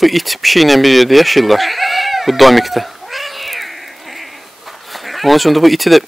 Bu it pişiklə bir yerdə yaşayırlar. Bu domikdə. Onun üçün də bu iti də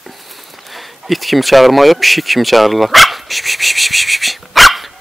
it kimi çağırmaq yox, pişik kimi çağırırlar. Piş piş piş piş piş piş.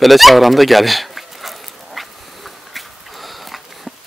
Belə çağıranda gəlir.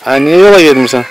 Hə, niyə yola getmirsən?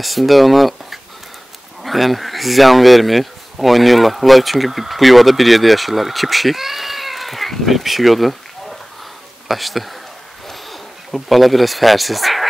Əslində ona yəni ziyan vermir. Oynayırlar. Bunlar çünki bu yuvada bir yerdə yaşayırlar. İki pişik. Bir pişik odur. Kaçtı. Bu bala biraz fərsiz.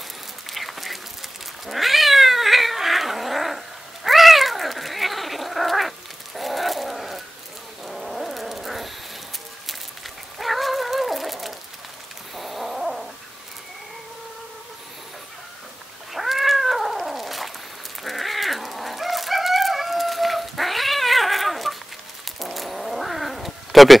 Çık.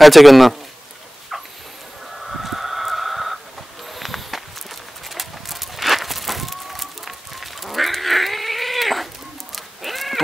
El çek önüne.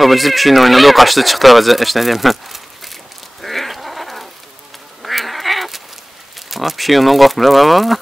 O bizim pişiğinle oynadı. O kaçtı çıktı ağaca. İşte ne diyeyim ben. Ha, pişiği ondan korkmuyor. Baba.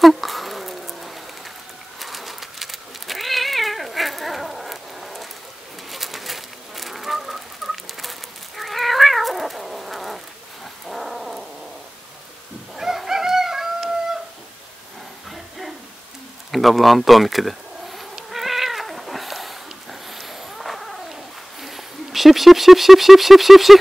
Pişi pişi pişi.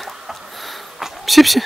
Pişi pişi.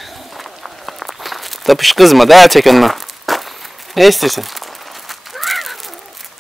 Tapış kızma daha çek önüne. Ne istiyorsun?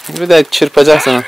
Bir de çırpacak sana.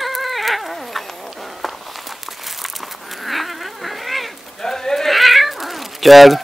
Geldim.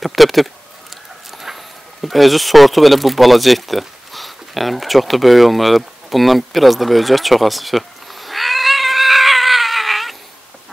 Tıp tıp tıp. Özü sortu belə bu balaca etdi. Yəni çox da böyük olmur. Bundan biraz da böyüyəcək, çox az. Şu.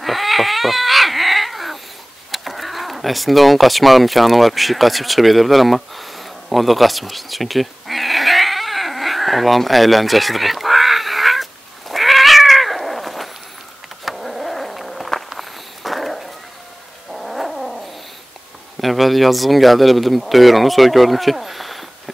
Bax, bax, bax. Əslində onun qaçmaq imkanı var. Pişik qaçıb çıxıb edə bilər, amma o da qaçmır. Çünki olan əyləncəsidir bu. Əvvəl yazığım gəldi, elə bildim döyür onu. Sonra gördüm ki,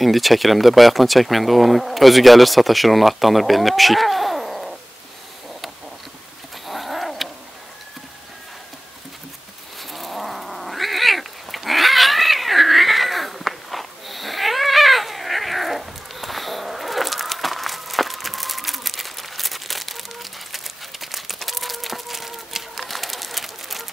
indi çəkirəm də. Bayaqdan çəkməyəndə onu özü gəlir, sataşır onu, atlanır belinə pişik.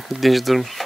um bocadinho de dormir.